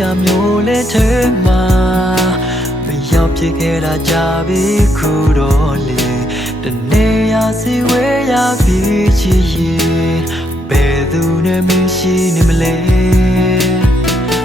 ရမျိုးလဲထဲမှာမရောက်ဖြစ်ခဲ့တာကြပြီခုတော့လေတနေရာစီဝဲရပြီးချီရင်ဘယ်သူနဲ့မရှိနေမလဲ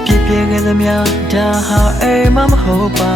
ပြပြခဲ့သမျှဒါဟာအိမ်မမဟုတ်ပါ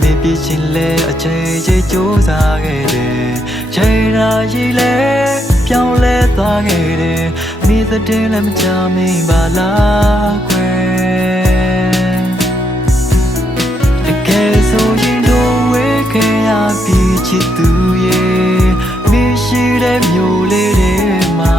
နေပြချင်းလဲအချိန်ချင်းကြိုးစားခဲ့တယ်ချိန်သာရည်လဲပြောင်းလဲသွားခဲ့တယ်မိသတဲ့လည်းမကြမင်းပါလား ချစ်သူရဲ့မရှိတဲ့မျိုးလေးတွေမှာ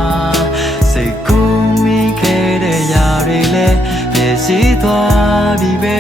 စိတ်ကူးမိခဲ့တဲ့ຢာတွေလည်းပြည့်စည်သွားပြီပဲ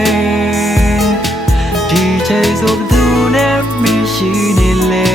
ဒီချိန်ဆိုဘယ်သူနဲ့မရှိနေလဲ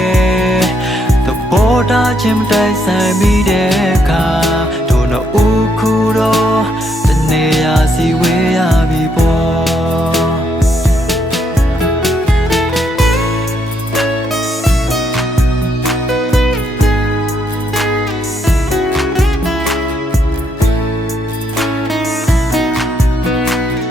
သဘောထားချင်းမတိုက်ဆိုင်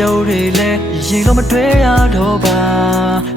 မင်းပြောတွေလဲရင်တော့မတွေ့ရတော့ပါ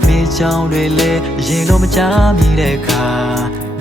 မင်းချောင်းတွေလဲရင်တော့မချမိတဲ့ခါ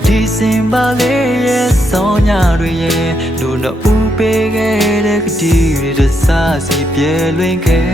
ဒီစင်ပါလေးရဲ့စောင်းညာတွေရဲ့တို့တော့ဦးပေးခဲ့တဲ့ကတိတွေတစားစီပြဲလွင်ခဲ့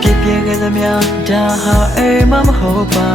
ပြည့်ပြည့်ခဲ့သမျှဒါဟာအိမ်မမဟုတ်ပါ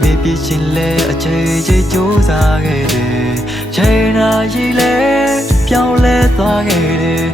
မေပြချင်းလဲအချိန်ချင်းစူးစားခဲ့တယ်ချိန်နာကြီးလဲပြောင်းလဲသွားခဲ့တယ်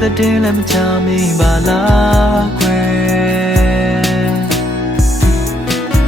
မိသတဲ့လည်းမချမင်းပါလားခွဲ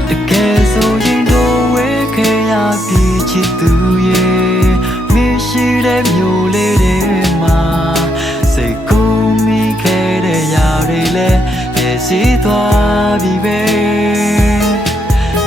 တကယ်ဆိုရင်တော့ဝေးခဲ့ရပြီးချစ်သူရဲ့မရှိတဲ့မျိုးလေးတွေမှာစိတ်ကူးမိခဲ့တဲ့ຢာတွေလည်းပြည့်စည်သွားပြီပဲ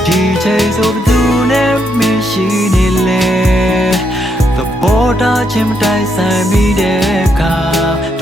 ဒီချိန်ဆိုဘယ်သူနဲ့မရှိနေလဲသဘောထားချင်းမတိုက်ဆိုင်မိတဲ့အခါ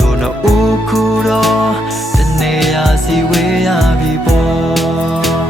တို့တော့ဦးခုတော့တနေရာစီဝေးရပြီပေါ့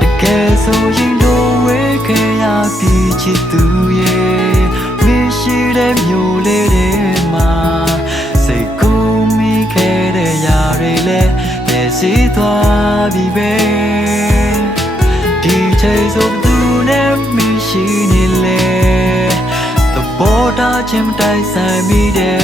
တကယ်ဆိုရင်တော့ဝေးခဲ့ရပြီးချစ်သူရဲ့မရှိတဲ့မျိုးလေးတွေမှာစိတ်ကူးမိခဲ့တဲ့ຢာတွေလည်းပြည့်စည်သွားပြီပဲဒီချိန်ဆိုဘယ်သူနဲ့မရှိနေလဲသဘောထားချင်းမတိုက်ဆိုင်မိတဲ့အခါ